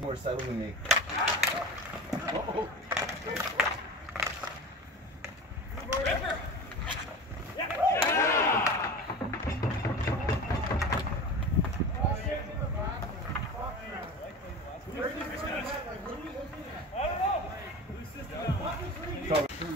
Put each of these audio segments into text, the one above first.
more settled than me.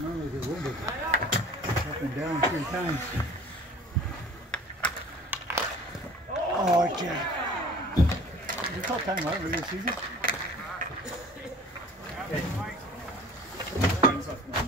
Normally they would have up and down three times. Oh, Jack. You call time out regular season?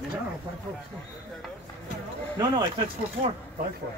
No, no, five four. No, no, I four. Five four.